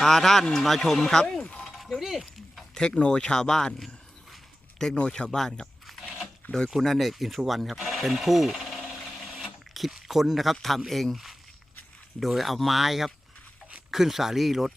พาท่านมาชมครับ เดี๋ยวดิเทคโนชาวบ้าน เทคโนชาวบ้านครับ โดยคุณอเนกอินสุวรรณครับ เป็นผู้คิดค้นนะครับทำเอง โดยเอาไม้ครับ ขึ้นสาลี่รถ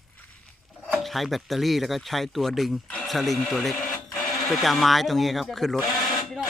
ใช้แบตเตอรี่แล้วก็ใช้ตัวดึงสลิงตัวเล็กเพื่อจะเอาไม้ตรงนี้ครับขึ้นรถพี่น้อง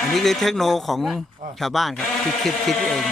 อันนี้คือเทคโนของชาวบ้านครับที่คิดคิดเอง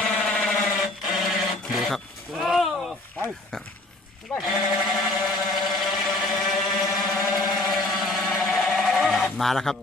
ดูครับ ไป ครับไป มาแล้วครับ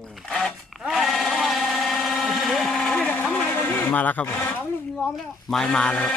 มาแล้วครับผมามแล้วไม้มาแล้ว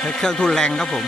ใช้เครื่องทุนแรงครับผม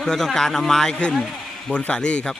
เพื่อต้องการเอาไม้ขึ้นบนสาลี่ครับ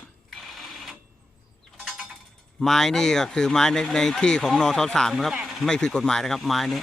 ไม้นี่ก็คือไม้ในในที่ของนอทสามนะครับ ไม่ผิดกฎหมายนะครับ ไม้นี้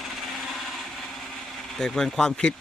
แต่เป็นความคิด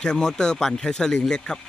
ใช้มอเตอร์ปั่นใช้สลิงเล็กครับ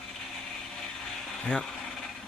นะครับ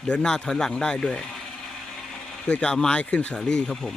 เดินหน้าถอยหลังได้ด้วย เพื่อจะเอาไม้ขึ้นสาลี่ครับผม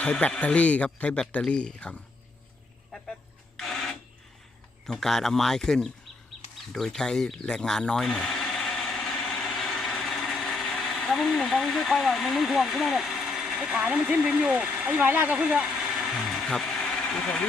ใช้แบตเตอรี่ครับ ใช้แบตเตอรี่ครับต้องการเอาไม้ขึ้น โดยใช้แรงงานน้อยหน่อยถ้ามึงหนุ่มมึงไม่ค่อยหรอกมึงมึงห่วงใช่ไหมเนี่ย ไอ้ขาเนี่ยมันทิ้มดินอยู่ไอ้หมายลากก็ขึ้นแล้วครับดูเขาดิ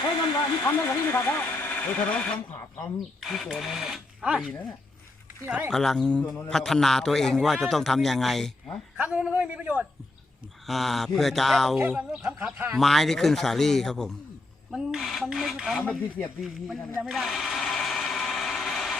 เฮ้ยมันมันทำได้กว่านี้ไม่ขาดแล้วเออถ้าเราทำขาทำที่ตัวมันอะดีนะเนี่ยที่ไหนกำลังพัฒนาตัวเองว่าจะต้องทำยังไงคันนู้นมันก็ไม่มีประโยชน์อ่าเพื่อจะเอาแค่มันทำขาทางไม้ที่ขึ้นสาลี่ครับผม มันมันไม่ทำทำมัมันนดีเสียบดีมันนั่นยังไม่ได้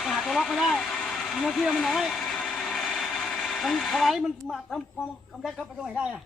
หาตัวล็อกไม่ได้เนื้อที่มันน้อย มันสไลด์มันมาทำความกำจัดเข้าไปตรงไหนได้อะ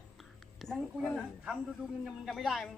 มันกูยังทำดูดูมันยังมันยังไม่ได้มัน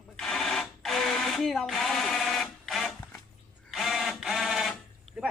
ไอ้ที่เราน้อยดูไป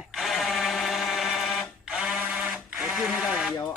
ขึ้นไม่ได้อย่างเดียว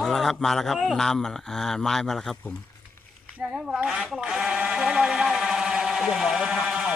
มาแล้วครับ มาแล้วครับ น้ำมาแล้วอ่าไม้มาแล้วครับผมเนี่ยงั้นเวลาก็ลอยลอยลอยได้เรื่องน้อยแล้วผักเข้า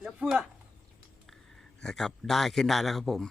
เดี๋ยวเฟือ นะครับ ได้ขึ้นได้แล้วครับผม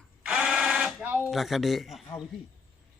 เดี๋ยวเอาแล้วคันนี้ผักเข้าไปที่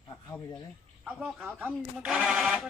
ผักเข้าไปได้เลยเอาล้อขาวทำมันก็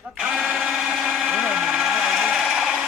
ก็ทำ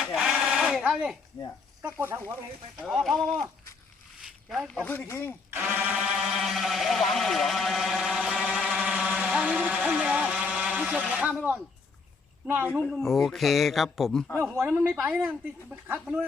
เนี่ยเขาเห็นเขาดิเนี่ยก็กดทางหัวไปไปพอพอพอเดี๋ยวเอาเอาขึ้ขึ้นนอีกทีแล้ววางหัวทางนี้ขึ้นเลยนี่เชือกหัวข้ามไปก่อนหน้านุ่มนุ่มโอเคครับผมเรื่องหัวนั้นมันไม่ไปนะติดมันคัดมันด้วย